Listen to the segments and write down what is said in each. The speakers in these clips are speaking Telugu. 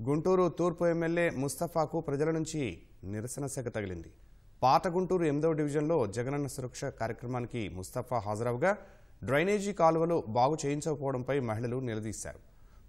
గుంటూరు తూర్పు ఎమ్మెల్యే ముస్తఫాకు ప్రజల నుంచి నిరసన శాఖ తగిలింది. పాత గుంటూరు ఎనిమిదవ డివిజన్లో జగనన్న సురక్ష కార్యక్రమానికి ముస్తఫా హాజరవగా డ్రైనేజీ కాలువలు బాగు చేయించకపోవడంపై మహిళలు నిలదీశారు.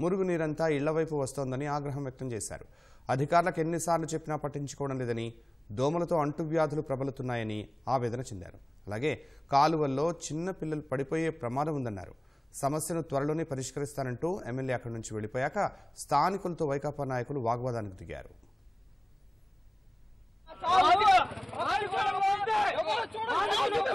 మురుగు నీరంతా వస్తోందని ఆగ్రహం వ్యక్తం చేశారు. అధికారులకు ఎన్నిసార్లు చెప్పినా పట్టించుకోవడం లేదని దోమలతో అంటువ్యాధులు ప్రబలుతున్నాయని ఆవేదన చెందారు. అలాగే కాలువల్లో చిన్న పిల్లలు పడిపోయే ప్రమాదం ఉందన్నారు. సమస్యను త్వరలోనే పరిష్కరిస్తానంటూ ఎమ్మెల్యే అక్కడి నుంచి వెళ్ళిపోయాక స్థానికులతో వైకాపా నాయకులు వాగ్వాదానికి దిగారు?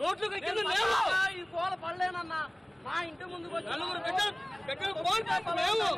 రోడ్లు మా ఇంటి ముందుకు వచ్చి నలుగురు బిడ్డలు బిడ్డలు ఫోన్ చేసి లేవు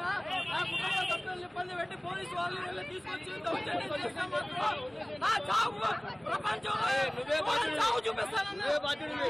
నా కుటుంబ సభ్యులను ఇబ్బంది పెట్టి పోలీసు వాళ్ళు వెళ్ళి తీసుకొచ్చి దౌర్జన్యం చేస్తే మాత్రం నా చావు ప్రపంచంలో నువ్వే నా బాధ్యుడివి. చావు చూపిస్తానన్నా నువ్వే బాధ్యుడివి.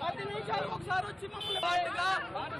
పది నిమిషాలకు ఒకసారి వచ్చి మమ్మల్ని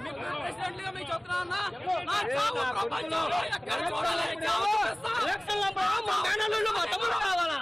మీకు ప్రెసిడెంట్గా మీకు చెప్తున్నా నా చావు ప్రపంచంలో ఎక్కడ చూడాలని చావు చూపిస్తా. ఎలక్షన్ అప్పుడు మా మేనల్లుళ్ళు మా తమ్ముడు కావాలా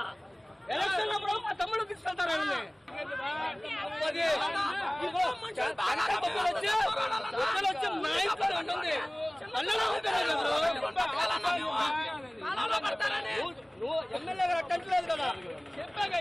ఎలక్షన్ మా తమ్ముడు తీసుకెళ్తారండి వచ్చి ఇంట్లో ఉంటుంది నువ్వు ఎమ్మెల్యే గారు అట్టట్లేదు కదా చెప్పాగా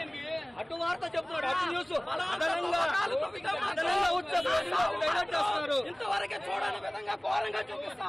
అటు వార్త చెప్తున్నాడు అటు న్యూస్ అదనంగా చేస్తున్నారు ఇంతవరకే చూడని విధంగా ఘోరంగా చూపిస్తా